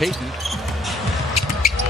Payton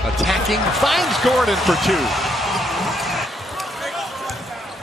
attacking, finds Gordon for two.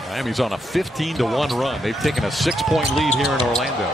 Miami's on a 15 to 1 run. They've taken a six point lead here in Orlando.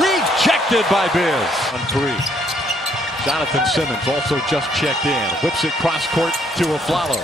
Rejected by Biz on three. Jonathan Simmons also just checked in. Whips it cross court to a Afflalo.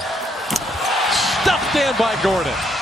Stuffed in by Gordon.